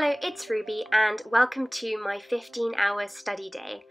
Hello, it's Ruby, and welcome to my 15 hour study day.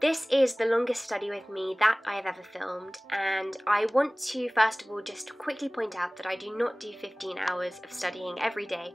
This is the longest study with me that I have ever filmed, and I want to first of all just quickly point out that I do not do 15 hours of studying every day.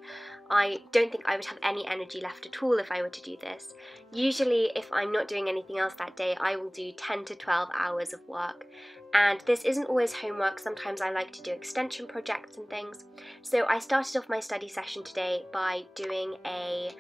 I don't think I would have any energy left at all if I were to do this. Usually, if I'm not doing anything else that day, I will do 10 to 12 hours of work, and this isn't always homework, sometimes I like to do extension projects and things. So I started off my study session today by doing a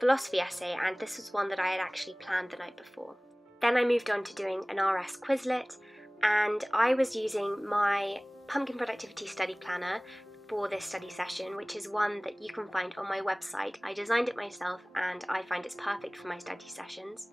philosophy essay, and this was one that I had actually planned the night before. Then I moved on to doing an RS Quizlet, and I was using my Pumpkin Productivity Study Planner for this study session, which is one that you can find on my website. I designed it myself and I find it's perfect for my study sessions.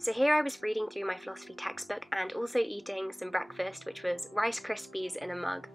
So here I was reading through my philosophy textbook and also eating some breakfast, which was Rice Krispies in a mug.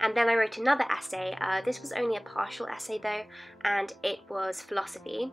And then I wrote another essay. Uh, this was only a partial essay though, and it was philosophy.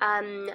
Um,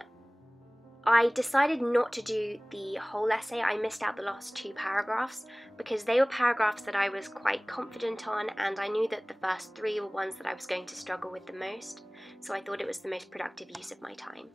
I decided not to do the whole essay. I missed out the last two paragraphs because they were paragraphs that I was quite confident on, and I knew that the first three were ones that I was going to struggle with the most. So I thought it was the most productive use of my time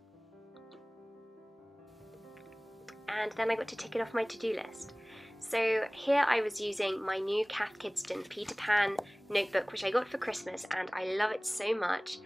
and then I got to tick it off my to-do list. So here I was using my new Cath Kidston Peter Pan notebook, which I got for Christmas, and I love it so much.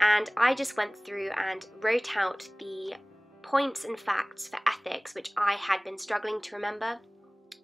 And I just went through and wrote out the points and facts for ethics, which I had been struggling to remember.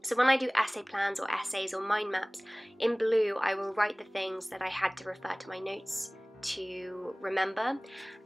So when I do essay plans or essays or mind maps, in blue I will write the things that I had to refer to my notes to remember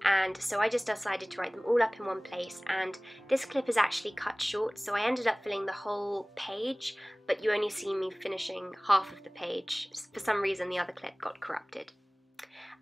and so I just decided to write them all up in one place and this clip is actually cut short so I ended up filling the whole page but you only see me finishing half of the page. For some reason the other clip got corrupted.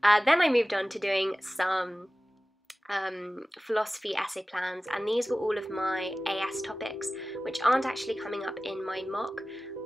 Uh, then I moved on to doing some um, philosophy essay plans and these were all of my AS topics which aren't actually coming up in my mock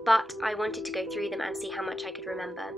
but I wanted to go through them and see how much I could remember.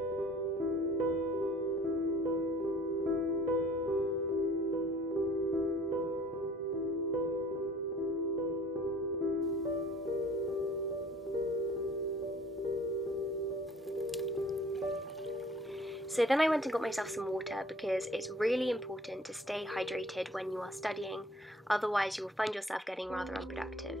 So then I went and got myself some water because it's really important to stay hydrated when you are studying, otherwise, you will find yourself getting rather unproductive.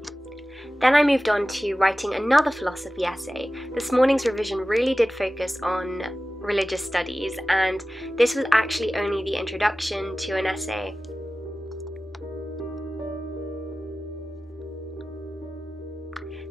Then I moved on to writing another philosophy essay. This morning's revision really did focus on religious studies, and this was actually only the introduction to an essay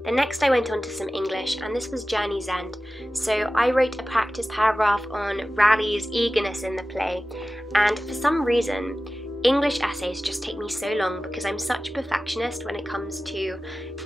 Next I went on to some English, and this was Journey's End. So I wrote a practice paragraph on Raleigh's eagerness in the play, and for some reason, English essays just take me so long because I'm such a perfectionist when it comes to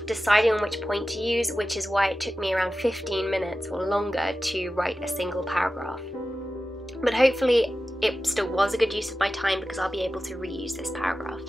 deciding on which point to use, which is why it took me around 15 minutes or longer to write a single paragraph. But hopefully, it still was a good use of my time because I'll be able to reuse this paragraph.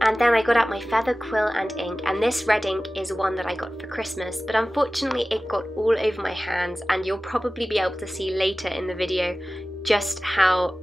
And then I got out my feather quill and ink, and this red ink is one that I got for Christmas, but unfortunately it got all over my hands, and you'll probably be able to see later in the video just how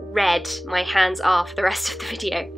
red my hands are for the rest of the video.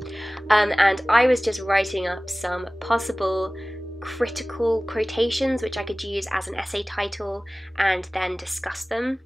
Um, and I was just writing up some possible critical quotations which I could use as an essay title and then discuss them.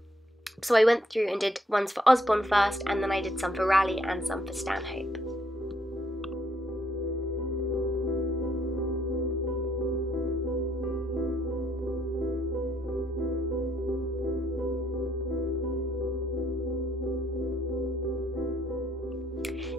So I went through and did ones for Osborne first, and then I did some for Raleigh and some for Stanhope.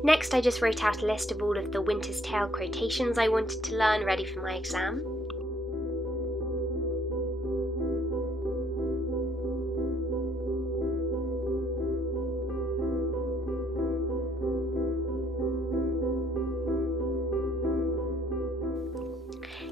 Next, I just wrote out a list of all of the Winter's Tale quotations I wanted to learn ready for my exam.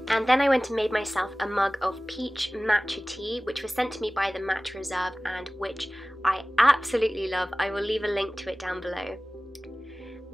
And then I went and made myself a mug of peach matcha tea, which was sent to me by the Matcha Reserve and which I absolutely love. I will leave a link to it down below.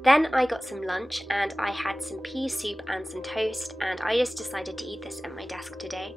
Then I got some lunch and I had some pea soup and some toast, and I just decided to eat this at my desk today.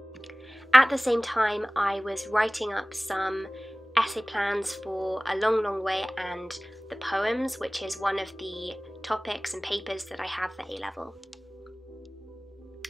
At the same time, I was writing up some essay plans for A Long Long Way and the poems, which is one of the topics and papers that I have for A level.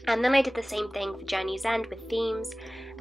And then I did the same thing for Journey's End with themes,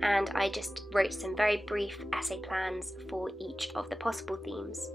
and I just wrote some very brief essay plans for each of the possible themes.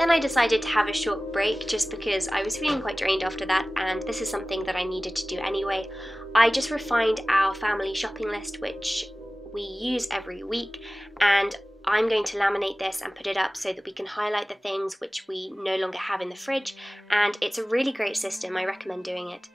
Then I decided to have a short break just because I was feeling quite drained after that, and this is something that I needed to do anyway. I just refined our family shopping list, which we use every week, and I'm going to laminate this and put it up so that we can highlight the things which we no longer have in the fridge, and it's a really great system. I recommend doing it.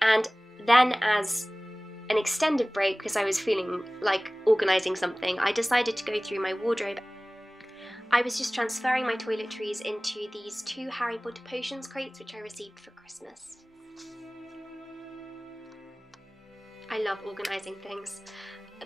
And then, as an extended break, because I was feeling like organising something, I decided to go through my wardrobe I was just transferring my toiletries into these two Harry Potter potions crates which I received for Christmas. I love organising things.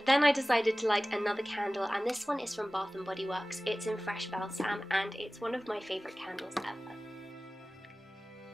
Then I decided to light another candle and this one is from Bath & Body Works. It's in fresh balsam and it's one of my favourite candles ever.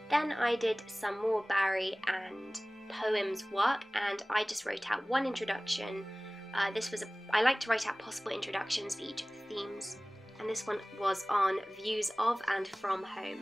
Then I did some more Barry and poems work and I just wrote out one introduction. Uh, this was a, I like to write out possible introductions for each of the themes and this one was on views of and from home.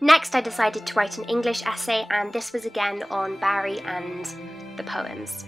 Next, I decided to write an English essay, and this was again on Barry and the poems.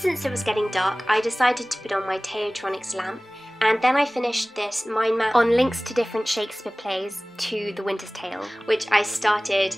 Since it was getting dark, I decided to put on my TaoTronics lamp and then I finished this mind map on links to different Shakespeare plays to The Winter's Tale, which I started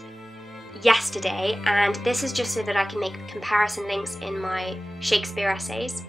yesterday. And this is just so that I can make comparison links in my Shakespeare essays.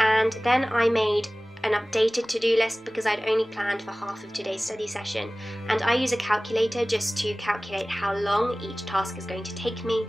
And then I made an updated to-do list because I'd only planned for half of today's study session and I use a calculator just to calculate how long each task is going to take me.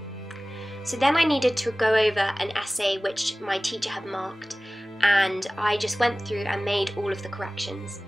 So then I needed to go over an essay which my teacher had marked and I just went through and made all of the corrections.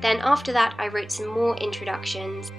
Then after that I wrote some more introductions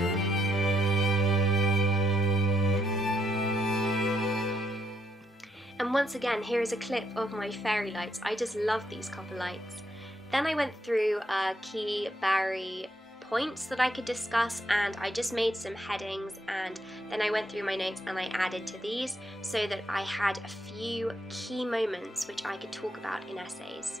once again, here is a clip of my fairy lights. I just love these copper lights. Then I went through uh, Key, Barry, points that I could discuss and I just made some headings and then I went through my notes and I added to these so that I had a few key moments which I could talk about in essays.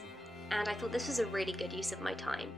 And I thought this was a really good use of my time.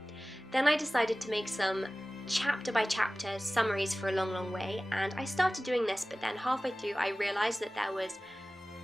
Then I decided to make some chapter by chapter summaries for a long, long way and I started doing this but then halfway through I realised that there was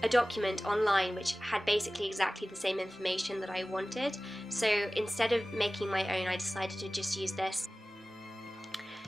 a document online which had basically exactly the same information that I wanted. So instead of making my own, I decided to just use this.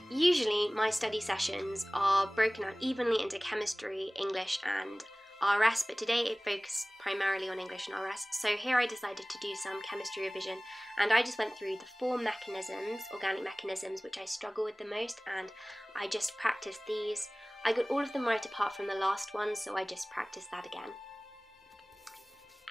Usually my study sessions are broken out evenly into chemistry, English and RS, but today it focused primarily on English and RS. So here I decided to do some chemistry revision and I just went through the four mechanisms, organic mechanisms, which I struggle with the most and I just practiced these. I got all of them right apart from the last one, so I just practiced that again.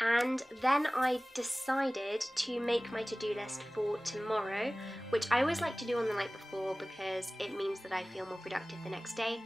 And then I decided to make my to-do list for tomorrow, which I always like to do on the night before because it means that I feel more productive the next day.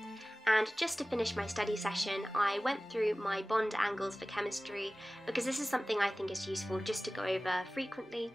And just to finish my study session, I went through my bond angles for chemistry because this is something I think is useful just to go over frequently.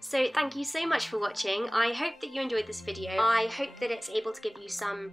So thank you so much for watching. I hope that you enjoyed this video. I hope that it's able to give you some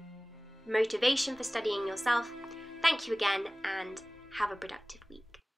motivation for studying yourself. Thank you again and have a productive week.